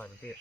ร่อยไหมพี่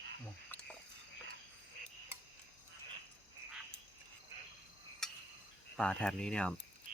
ป่าแถบนี้เนี่ย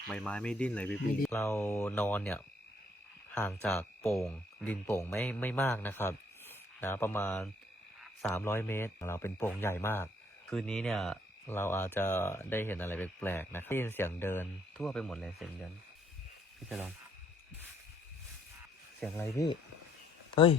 ใบไม้ไม่ดิ้นเลยพี่ไม่พี่ดิ้นเรานอนเนี่ย ห่างจากโป่งดินโป่งไม่ไม่มากนะครับ นะประมาณสามร้อยเมตร เราเป็นโป่งใหญ่มาก คืนนี้เนี่ย เราอาจจะได้เห็นอะไรแปลกๆนะครับได้ยินเสียงเดินทั่วไปหมดเลยเสียงเดินพี่จะลอง เสียงอะไรพี่ เฮ้ย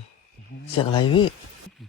เสียงอะไรพี่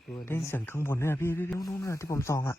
ตัวได้ยินเสียงข้างบนเนี่ยพี่พี่พี่นู้นน่ะที่ผมส่องอะ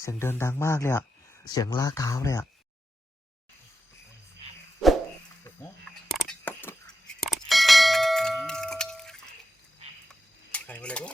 เสียงเดินดังมากเลยอะเสียงลากเท้าเลยอะใครมาเลยก็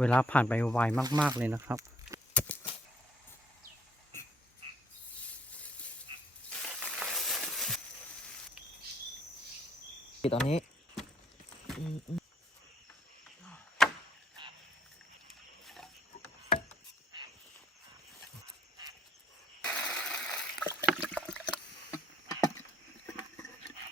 เวลาผ่านไปไวมากๆเลยนะครับ ตอนนี้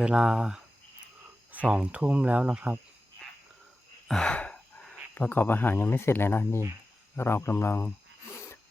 เวลาสองทุ่มแล้วนะครับอ่าประกอบอาหารยังไม่เสร็จเลยนะนี่ เรากำลัง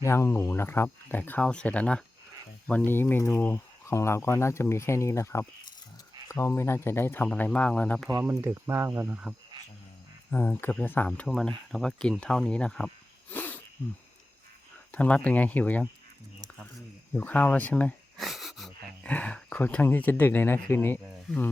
ย่างหมูนะครับ แต่ข้าวเสร็จแล้วนะ วันนี้เมนูของเราก็น่าจะมีแค่นี้นะครับ ก็ไม่น่าจะได้ทำอะไรมากแล้วนะ เพราะว่ามันดึกมากแล้วนะครับเออเกือบจะสามทุ่มแล้วนะเราก็กินเท่านี้นะครับอืมท่านวัดเป็นไงหิวยังครับพี่หิวข้าวแล้วใช่ไหมเดี๋ยวไป ค่อนข้างที่จะดึกเลยนะคืนนี้ เลยอื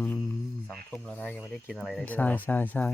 ม สองทุ่มแล้วนะยังไม่ได้กินอะไรเลยด้วยใช่เหรอใช่ใช่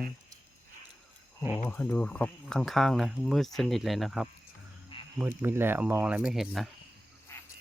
โหดูเขาข้างๆนะ มืดสนิทเลยนะครับ มืดมิดเลยมองอะไรไม่เห็นนะ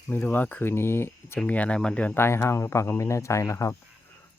ไม่รู้ว่าคืนนี้จะมีอะไรมาเดินใต้ห้างหรือเปล่าก็ไม่แน่ใจนะครับ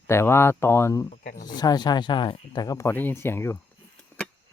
แต่ว่าตอนแกล้งน้ำพริกใช่ใช่ใช่แต่ก็พอได้ยินเสียงอยู่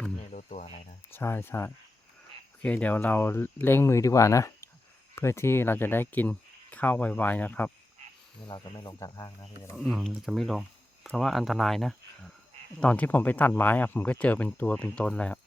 อืมไม่รู้ตัวอะไรนะใช่ใช่โอเค เดี๋ยวเราเร่งมือดีกว่านะ เพื่อที่เราจะได้กินข้าวไวๆนะครับ นี่เราจะไม่ลงจากห้างนะพี่เราอืมเราจะไม่ลง เพราะว่าอันตรายนะ ตอนที่ผมไปตัดไม้อะผมก็เจอเป็นตัวเป็นตนเลยอะ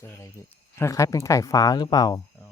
เจออะไรพี่คล้ายๆเป็นไก่ฟ้าหรือเปล่าอ๋อ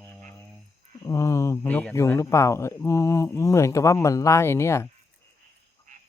อืมตีนกันกยุงใช่ไหม หรือเปล่าเอยอืมเหมือนกับว่ามันไล่ไอเนี่ย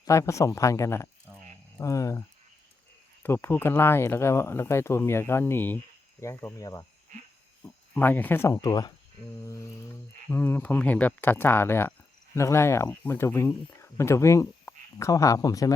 ไล่ผสมพันธุ์กันอะอ๋อเออ ตัวผู้ก็ไล่แล้วก็ แล้วก็ไอตัวเมียก็หนีแย่งตัวเมียป่ะมากันแค่สองตัว อืม อืมผมเห็นแบบจ่าๆเลยอะ แรกๆอะมันจะวิ่ง มันจะวิ่งเข้าหาผมใช่ไหม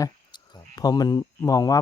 ครับพอมันมองว่า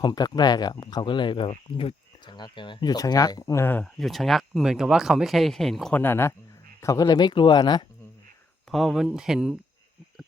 ผมแปลกๆอะเขาก็เลยแบบหยุดชะงักใช่ไหมหยุดตกชะงักใจเออหยุดชะงัก เหมือนกับว่าเขาไม่เคยเห็นคนอะนะอืมเขาก็เลยไม่กลัวนะอืมเพราะมันเห็น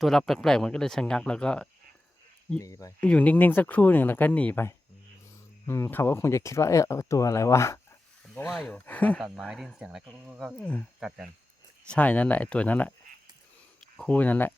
ตัวเราแปลกๆมันก็เลยชะงัก แล้วก็หนีไปอยู่นิ่งๆสักครู่หนึ่งแล้วก็หนีไป อืมอืมเขาก็คงจะคิดว่าเออเอาตัวอะไรวะผมก็ว่าอยู่ตัดไม้ได้ยินเสียงอะไรก็ก็ก็เออกัดกัน ใช่นั่นแหละไอ้ตัวนั้นแหละ คู่นั้นแหละ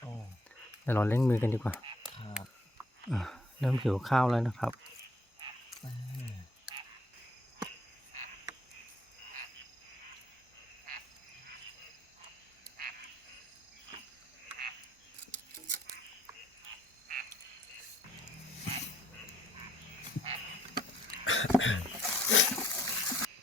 โอ้เดี๋ยวเราเล่นมือกันดีกว่าครับเริ่มหิวข้าวแล้วนะครับอ่า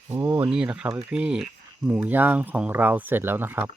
โอ้ นี่นะครับพี่ๆหมูย่างของเราเสร็จแล้วนะครับ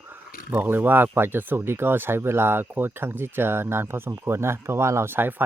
บอกเลยว่ากว่าจะสุกนี่ก็ใช้เวลาโคตรข้างที่จะนานพอสมควรนะ เพราะว่าเราใช้ไฟ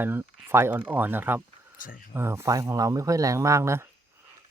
ไฟอ่อนๆนะครับใช่ครับเออไฟของเราไม่ค่อยแรงมากนะ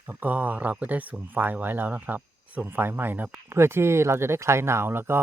แล้วก็เราก็ได้สุ่มไฟไว้แล้วนะครับ สุ่มไฟใหม่นะ เพื่อที่เราจะได้คลายหนาวแล้วก็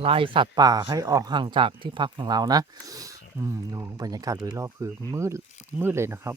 ไล่สัตว์ป่าให้ออกห่างจากที่พักของเรานะ อืมดูบรรยากาศโดยรอบคือมืดมืดเลยนะครับ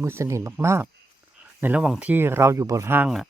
มืดสนิทมากๆ ในระหว่างที่เราอยู่บนห้างอะ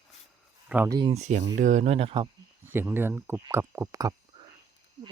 เราได้ยินเสียงเดินด้วยนะครับ เสียงเดินกรุบกับกรุบกับ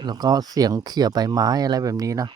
แล้วก็เสียงเขี่ยใบไม้อะไรแบบนี้นะ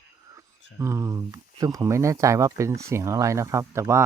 ใช่อืม ซึ่งผมไม่แน่ใจว่าเป็นเสียงอะไรนะครับ แต่ว่า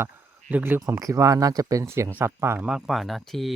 ลึกๆผมคิดว่าน่าจะเป็นเสียงสัตว์ป่ามากกว่านะที่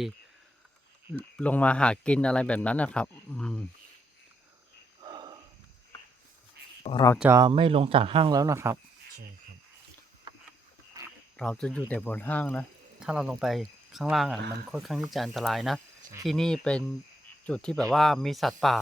ลงมาหากินอะไรแบบนั้นนะครับ อืม เราจะไม่ลงจากห้างแล้วนะครับ ใช่ครับ เราจะอยู่แต่บนห้างนะ ถ้าเราลงไปข้างล่างอะ มันค่อนข้างที่จะอันตรายนะใช่ที่นี่เป็น จุดที่แบบว่ามีสัตว์ป่า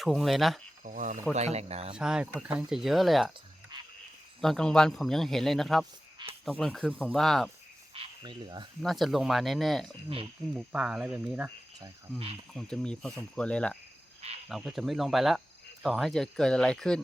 ชุงเลยนะเพราะว่ามันค่อนใกล้ข้างแหล่งน้ำใช่ค่อนข้างจะเยอะเลยอะใช่ตอนกลางวันผมยังเห็นเลยนะครับ ตอนกลางคืนผมว่าไม่เหลือ น่าจะลงมาแน่ๆหมูหมูป่าอะไรแบบนี้นะใช่ครับอืมคงจะมีพอสมควรเลยล่ะ เราก็จะไม่ลงไปละต่อให้จะเกิดอะไรขึ้น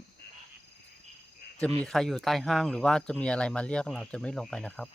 จะมีใครอยู่ใต้ห้างหรือว่าจะมีอะไรมาเรียกเราจะไม่ลงไปนะครับ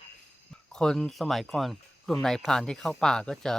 คนสมัยก่อนกลุ่มนายพรานที่เข้าป่าก็จะ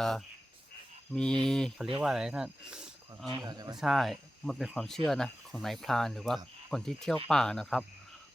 มีเขาเรียกว่าอะไรนะท่านความเอ่อเชื่อใช่ไหม ใช่ มันเป็นความเชื่อนะของนายพรานหรือว่าครับ คนที่เที่ยวป่านะครับ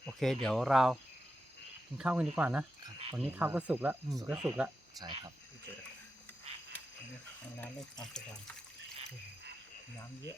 โอเค เดี๋ยวเรากินข้าวกันดีกว่านะครับวันนี้ข้าวก็สุกแล้วหมูก็สุกแล้วใช่ครับ น้ำได้ความสบายน้ำเยอะ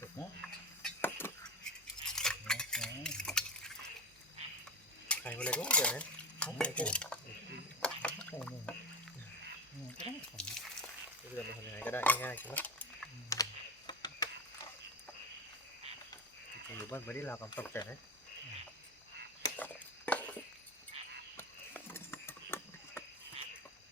สุกนะ ใครมาเลยก็เดี๋ยวนะใช่เลยใช่เลยเนี่ยก็ได้เรื่องมันทำยังไงก็ได้ง่ายๆใช่ไหมอยู่บ้านไม่ได้ลากำตกใจนะ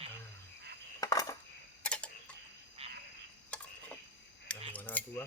อ่าหัวหน้าตัว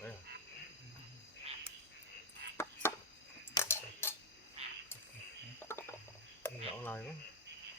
เออนี่เอาอะไรมั้ง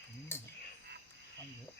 อืมข้าวเยอะ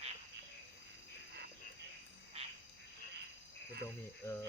คุณโดมีเออ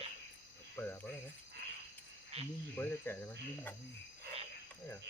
เปิดอะไรไหมอันนี้อยู่เปิดจะแจกใช่ไหมนี่หน่อยนี่ไม่เหรอ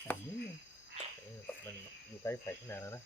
ใส่นิดนึงเออมันอยู่ใกล้ไฟข้างในแล้วนะ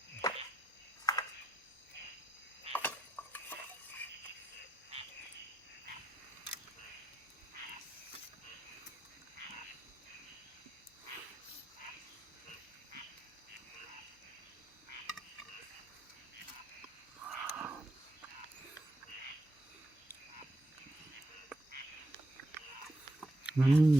อืม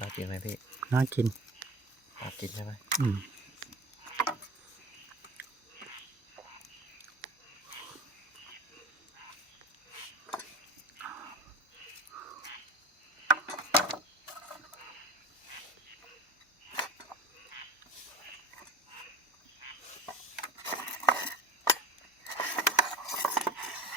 น่ากินไหมพี่น่ากินน่ากินใช่ไหมอืม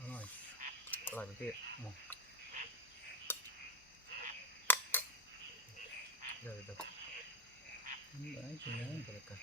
อร่อย อร่อยไหมพี่ อืม เดี๋ยวเดี๋ยว อืมอร่อยจริงเลยกัน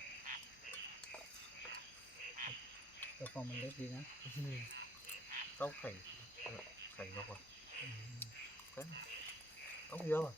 กระเพรามันเล็กดีนะต้องไข่ไข่นกอะเต้องเยอะอะ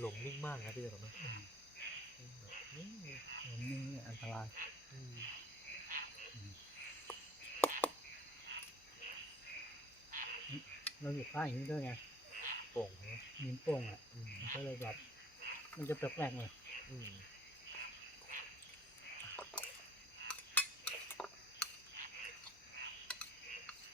หลงนิ่งมากนะพี่เดี๋ยวนะนิ่งนิ่งอันตราย อืม เราอยู่ใกล้อย่างนี้ด้วยไงโป่งใช่ไหมนิ้นโป่งอะอืมมันก็เลยแบบมันจะแปลกๆหน่อยอืม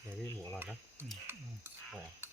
เดี๋ยวพี่หมูอร่อยนะ อืมอืม อร่อย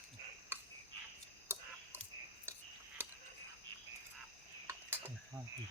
ข้าวดี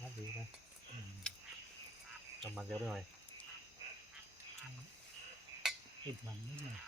น่าดีนะ อืม น้ำมัน เยอะไปหน่อย ติดมันนิดหน่อย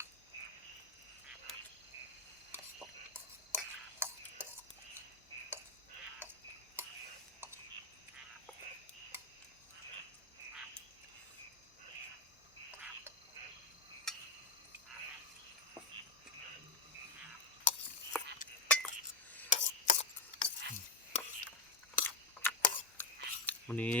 วันนี้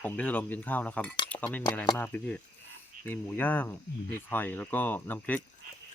ผมพี่สลมกินข้าวนะครับ ก็ไม่มีอะไรมากพี่พี่มีหมูย่าง อืม มีไข่แล้วก็น้ำพริก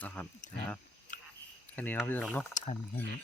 นะครับนะแค่นี้ครับพี่สลมเนาะทำแค่นี้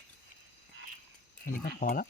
แค่นี้ก็พอละ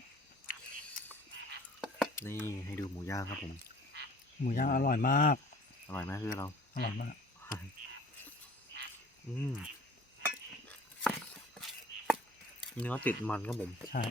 นี่ให้ดูหมูย่างครับผมหมูย่างอร่อยมาก อร่อยไหมพี่เรา อร่อยมาก อืมเนื้อติดมันครับผม ใช่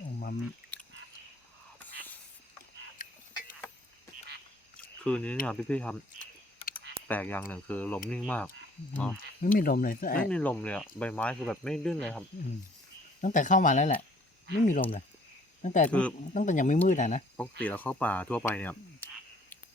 ออกมา คืนนี้เนี่ยพี่พี่ๆทำแปลกอย่างหนึ่งคือลมนิ่งมากอ๋อไม่มีลมเลยสักไม่แอะมีลมเลยอะใบไม้คือแบบไม่ดิ้นเลยครับอืมตั้งแต่เข้ามาแล้วแหละ ไม่มีลมเลยตั้งแต่คือตั้งแต่ยังไม่มืดอะนะปกติเราเข้าป่าทั่วไปเนี่ย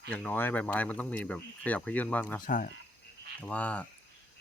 อย่างน้อยใบไม้มันต้องมีแบบขยับขยื่นบ้างนะใช่แต่ว่า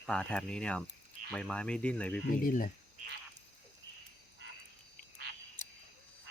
ป่าแถบนี้เนี่ย ใบไม้ไม่ดิ้นเลยพี่ไม่พี่ดิ้นเลย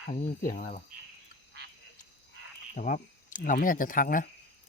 อันนี้เสียงอะไรวะแต่ว่าเราไม่อยากจะทักนะ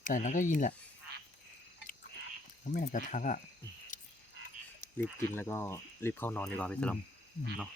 แต่เราก็ยินแหละเราไม่อยากจะทักอะ รีบกินแล้วก็รีบเข้านอนดีกว่าพี่สลัมอืม เนาะ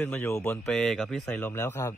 ขึ้นมาอยู่บนเปกับพี่ไซลมแล้วครับ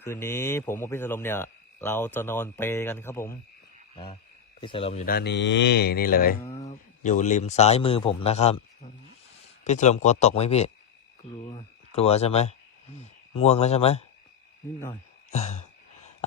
คืนนี้ผมกับพี่ไซลมเนี่ย เราจะนอนเปกันครับผมนะพี่ไซลมอยู่ด้านนี้นี่เลยครับอยู่ริมซ้ายมือผมนะครับ พี่ไซลมกลัวตกไหมพี่ กลัว กลัวใช่ไหมอืมง่วงแล้วใช่ไหมนิดหน่อย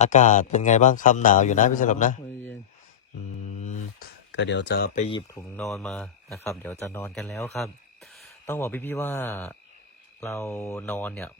อากาศเป็นไงบ้างคำหนาวอยู่นะพี่ไซลมนะโอ้ยเย็นอืมก็เดี๋ยวจะไปหยิบถุงนอนมานะครับ เดี๋ยวจะนอนกันแล้วครับ ต้องบอกพี่ๆว่า เรานอนเนี่ย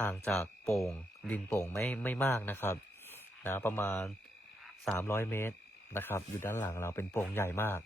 ห่างจากโป่งดินโป่งไม่ไม่มากนะครับนะประมาณสามร้อยเมตรนะครับ อยู่ด้านหลังเราเป็นโป่งใหญ่มาก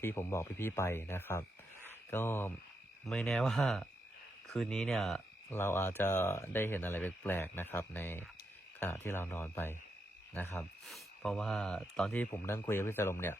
ที่ผมบอกพี่ๆไปนะครับ ก็ไม่แน่ว่าคืนนี้เนี่ยเราอาจจะได้เห็นอะไรแปลกๆนะครับ ในขณะที่เรานอนไปนะครับ เพราะว่าตอนที่ผมนั่งคุยกับพี่สลมเนี่ย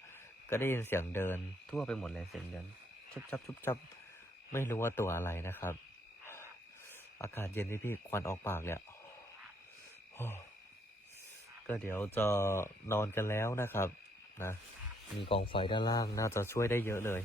ก็ได้ยินเสียงเดินทั่วไปหมดเลยเสียงเดินชุบชับชุบชับไม่รู้ว่าตัวอะไรนะครับ อากาศเย็นที่พี่ควันออกปากเลยอะโอ้ก็เดี๋ยวจะนอนกันแล้วนะครับ นะ มีกองไฟด้านล่างน่าจะช่วยได้เยอะเลย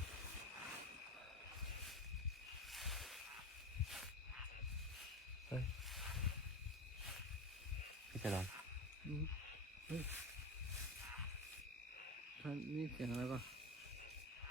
เฮ้ยพี่จะลองอืมเฮ้ยท่านนี่เสียงอะไรปะ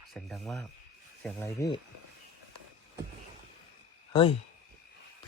เสียงดังมาก เสียงอะไรพี่ เฮ้ย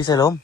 พี่สายลม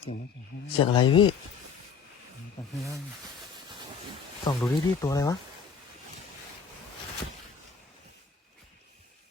เสียงจากข้างล่างเสียงอะไรพี่จากข้างล่างส่องดูดิพี่ตัวอะไรวะ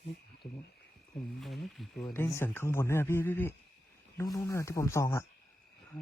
นี่ตัวผมมองไม่เห็นตัวเลได้ยยินนะเสียงข้างบนเนี่ยพี่พี่พี่นู่นนู่นน่ะที่ผมส่องอะใช่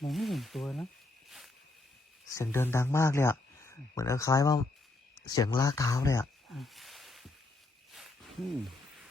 มองไม่เห็นตัวนะ เสียงเดินดังมากเลยอะเหมือนคล้ายๆว่าเสียงลากเท้าเลยอะอืม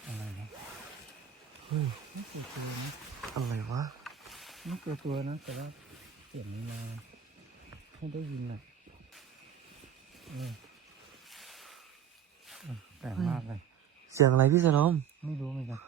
อะไรนะ เฮ้ยไม่เจอตัวนะอะไรวะไม่เจอตัวนะแต่ว่าเสียงมันมาให้ได้ยินอะเออเออแปลกมากเลย เสียงอะไรพี่สายลมไม่รู้เหมือนกัน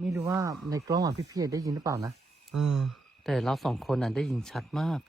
ไม่รู้ว่าในกล้องอะพี่ๆได้ยินหรือเปล่านะเออ แต่เราสองคนอะได้ยินชัดมาก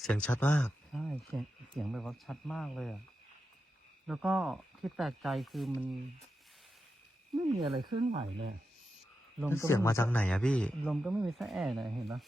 เสียงชัดมากใช่เสียงเสียงแบบว่าชัดมากเลยอะแล้วก็ที่แปลกใจคือมัน ไม่มีอะไรเคลื่อนไหวเลยอะลมก็เสียงมาจากไหนอะพี่ ลมก็ไม่มีสักแอะเลยเห็นปะ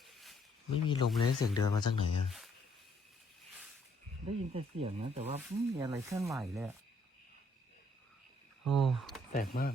ไม่มีลมเลยเสียงเดินมาจากไหนอะได้ยินแต่เสียงนะแต่ว่าไม่มีอะไรเคลื่อนไหวเลยอะโอ้แปลกมาก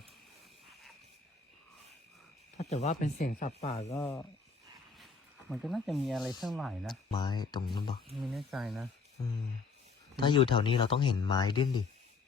ถ้าจะว่าเป็นเสียงสัตว์ป่าก็ มันก็น่าจะมีอะไรเคลื่อนไหวนะไม้ตรงนั้นปะไม่แน่ใจนะอืม ถ้าอยู่แถวนี้เราต้องเห็นไม้ดิ้นดิ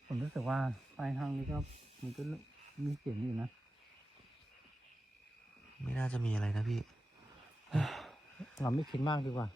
ผมรู้สึกว่าปลายทางนี้ก็มันก็ มีเสียงอยู่นะ ไม่น่าจะมีอะไรนะพี่ เราไม่คิดมากดีกว่า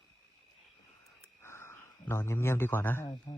นอนเงียบๆดีกว่านะ ใช่ใช่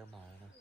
ริ่มมาแล้วนะ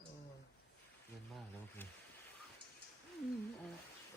เย็นมากแล้วเมื่อคืน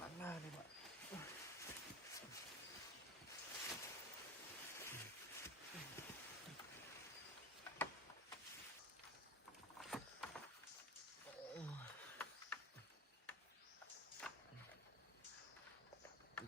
ล้างหน้าดีกว่า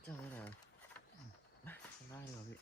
เจ้าอะไรข้างหน้าเลยเหรอพี่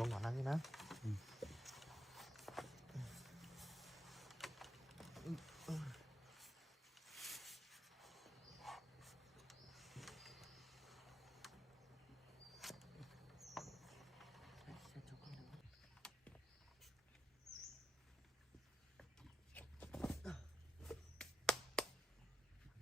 ลงก่อนนั่งนี่นะ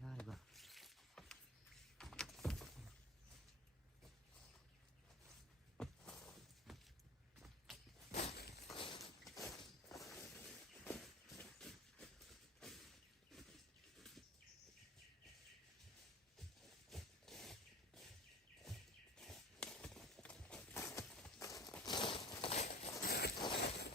หน้าดีกว่า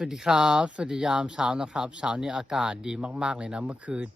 สวัสดีครับ สวัสดียามเช้านะครับเช้านี้อากาศดีมาก ๆ เลยนะเมื่อคืน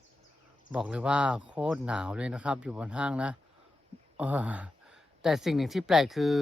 บอกเลยว่าโคตรหนาวเลยนะครับ อยู่บนห้างนะออแต่สิ่งหนึ่งที่แปลกคือ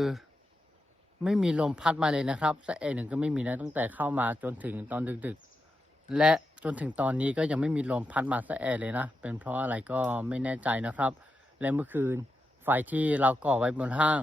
ไม่มีลมพัดมาเลยนะครับสักเอหนึ่งก็ไม่มีนะตั้งแต่เข้ามาจนถึงตอนดึกๆ และจนถึงตอนนี้ก็ยังไม่มีลมพัดมาสักแอเลยนะ เป็นเพราะอะไรก็ไม่แน่ใจนะครับ และเมื่อคืนไฟที่เราก่อไว้บนห้าง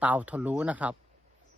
เตาทะลุนะครับ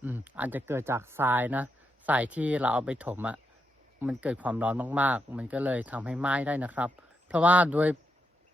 อืมอาจจะเกิดจากทรายนะทรายที่เราเอาไปถมอะ่ะมันเกิดความร้อนมากๆ มันก็เลยทำให้ไหม้ได้นะครับ เพราะว่าโดย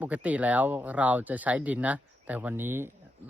ปกติแล้วเราจะใช้ดินนะ แต่วันนี้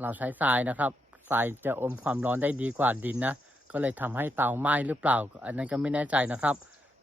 เราใช้ทรายนะครับทรายจะอมความร้อนได้ดีกว่าดินนะ ก็เลยทำให้เตาไหม้หรือเปล่า อันนั้นก็ไม่แน่ใจนะครับ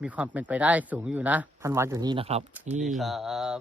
มีความเป็นไปได้สูงอยู่นะท่านวัดอยู่นี่นะครับนี่ดีครับ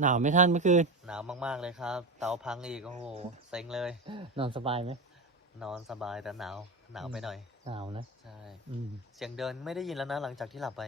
หนาวไหมท่านเมื่อคืนหนาวมากๆเลยครับ เตาพังอีกโอ้โหเซ็งเลย นอนสบายไหม นอนสบายแต่หนาวหนาวไปหน่อย หนาวนะ ใช่ อืม เสียงเดินไม่ได้ยินแล้วนะหลังจากที่หลับไป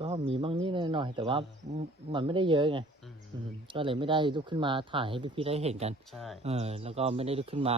ก็มีบ้างนิดหน่อยๆแต่ว่าเออมันไม่ได้เยอะไงอืมอืมก็เลยไม่ได้ลุกขึ้นมาถ่ายให้พี่ๆได้เห็นกัน ใช่ เออ แล้วก็ไม่ได้ลุกขึ้นมา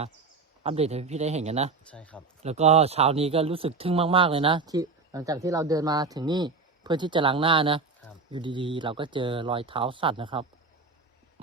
อัปเดตให้พี่ๆได้เห็นกันนะ ใช่ครับ แล้วก็เช้านี้ก็รู้สึกทึ่งมากๆเลยนะที่หลังจากที่เราเดินมาถึงนี่เพื่อที่จะล้างหน้านะครับอยู่ดีๆ เราก็เจอรอยเท้าสัตว์นะครับ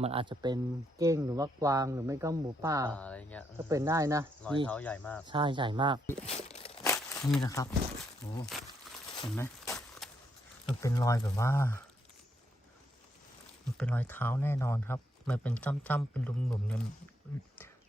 มันอาจจะเป็นเก้งหรือว่ากวางหรือไม่ก็หมูป่าอะไรเงี้ยก็เป็นได้นะรอยนี่ เท้าใหญ่มาก ใช่ใหญ่มาก นี่นะครับโอ้เห็นไหมมันเป็นรอยแบบว่า มันเป็นรอยเท้าแน่นอนครับ มันเป็นจ้ำๆเป็นหลุมๆเนี่ย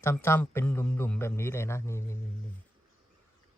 จ้ำๆเป็นหลุมๆแบบนี้เลยนะนี่นี่นี่นี่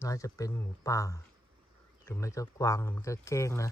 น่าจะเป็นหมูป่า หรือไม่ก็กวางหรือไม่ก็เก้งนะ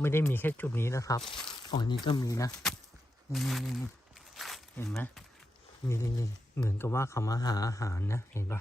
ไม่ได้มีแค่จุดนี้นะครับฝั่งนี้ก็มีนะนี่นี่นี่นี่ เห็นไหมนี่นี่นี่เหมือนกับว่าเขามาหาอาหารนะ เห็นปะ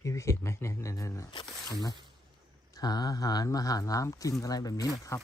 พี่พี่เห็นไหมเนี่ยเนี่ยเนี่ยเห็นไหมหาอาหารมาหาน้ำกินอะไรแบบนี้นะครับ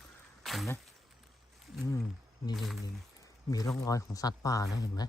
เห็นไหมอืมนี่นี่นี่มีร่องรอยของสัตว์ป่านะเห็นไหม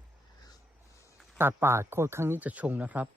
สัตว์ป่าโคตรครั้งนี้จะชงนะครับ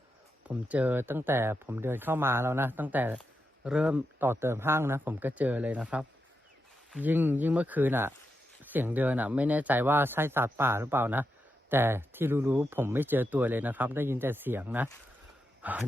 ผมเจอตั้งแต่ผมเดินเข้ามาแล้วนะ ตั้งแต่เริ่มต่อเติมห้างนะ ผมก็เจอเลยนะครับ ยิ่งยิ่งเมื่อคืนอะ เสียงเดินอะ ไม่แน่ใจว่าใช่สัตว์ป่าหรือเปล่านะ แต่ที่รู้ๆผมไม่เจอตัวเลยนะครับ ได้ยินแต่เสียงนะ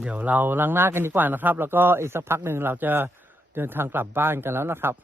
เดี๋ยวเราล้างหน้ากันดีกว่านะครับ แล้วก็อีกสักพักหนึ่งเราจะเดินทางกลับบ้านกันแล้วนะครับ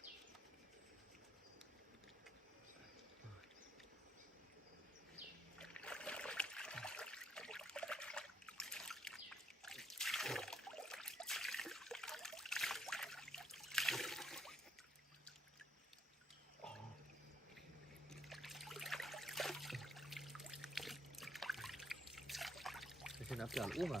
nó kiểu úp à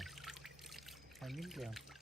thành những kiểu.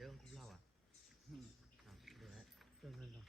เดินคุ้มเล่าอะอะเดือด เดินเดินเดิน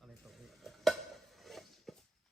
อะไรตกนี่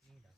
นี่เหรอ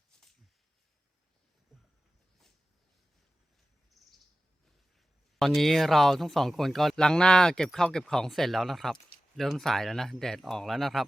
ตอนนี้เราทั้งสองคนก็ล้างหน้าเก็บข้าวเก็บของเสร็จแล้วนะครับ เริ่มสายแล้วนะแดดออกแล้วนะครับ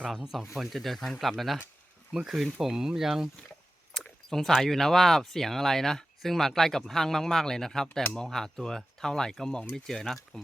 เราทั้งสองคนจะเดินทางกลับแล้วนะเมื่อคืนผมยังสงสัยอยู่นะว่าเสียงอะไรนะ ซึ่งมาใกล้กับห้างมาก ๆเลยนะครับ แต่มองหาตัวเท่าไหร่ก็มองไม่เจอนะ ผม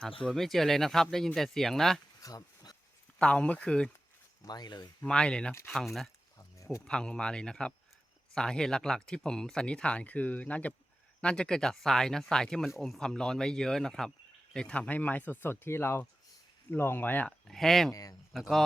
หาตัวไม่เจอเลยนะครับ ได้ยินแต่เสียงนะครับ เตาเมื่อคืนไม่เลยไหม้เลยนะ พังนะพังเลยผุพังลงมาเลยนะครับ สาเหตุหลักๆ ที่ผมสันนิษฐานคือน่าจะ น่าจะเกิดจากทรายนะทรายที่มันอมความร้อนไว้เยอะนะครับเลยทำให้ไม้สดๆที่เราลองไว้อะแห้งแล้วก็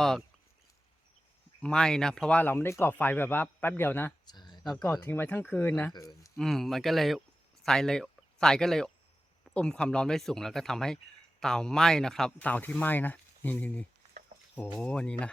ไหม้นะเพราะว่าเราไม่ได้ก่อไฟแบบว่าแป๊บเดียวนะใช่แล้วก็ทิ้งไว้ทั้งคืนนะเกินอืมมันก็เลยทรายเลยทรายก็เลยอมความร้อนไว้สูงแล้วก็ทำให้เตาไหม้นะครับ เตาที่ไหม้นะนี่นี่นี่โอ้อันนี้นะ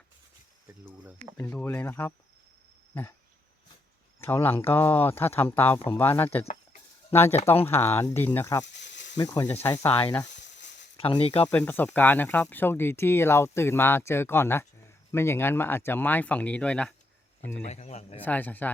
เป็นรูเลย เป็นรูเลยนะครับนะเขาวหลังก็ถ้าทำเตาผมว่าน่าจะ น่าจะต้องหาดินนะครับ ไม่ควรจะใช้ทรายนะครั้งนี้ก็เป็นประสบการณ์นะครับ โชคดีที่เราตื่นมาเจอก่อนนะใช่ไม่อย่างนั้นมันอาจจะไหม้ฝั่งนี้ด้วยนะนี่ไม่ๆทั้งหลังเลยอะใช่ใช่ใช่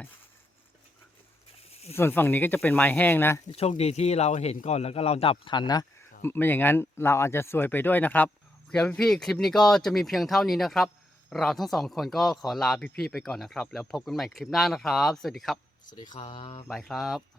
ส่วนฝั่งนี้ก็จะเป็นไม้แห้งนะ โชคดีที่เราเห็นก่อนแล้วก็เราดับทันนะ ไม่อย่างนั้นเราอาจจะซวยไปด้วยนะครับโอเคครับพี่ๆคลิปนี้ก็จะมีเพียงเท่านี้นะครับ เราทั้งสองคนก็ขอลาพี่ๆไปก่อนนะครับ แล้วพบกันใหม่คลิปหน้านะครับ สวัสดีครับ สวัสดีครับ บายครับ